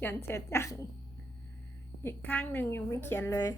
เขียนเสร็จยังอีกข้างหนึ่งยังไม่เขียนเลย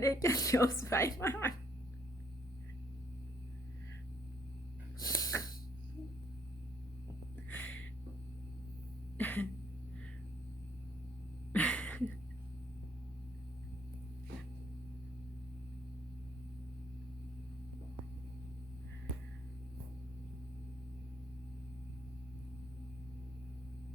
เลขจะเขียวสวยมาก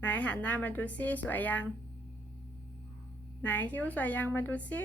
ไหนหันหน้ามาดูซิสวยยัง ไหนคิ้วสวยยังมาดูซิ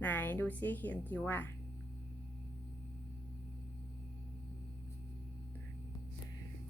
ไหนดูซิเขียนคิ้วอะ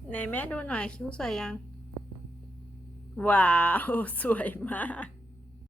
ไหนแม่ดูหน่อยคิ้วสวยยัง ว้าว สวยมาก